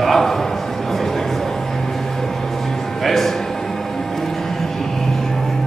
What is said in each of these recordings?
Tá? É?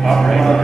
Tá,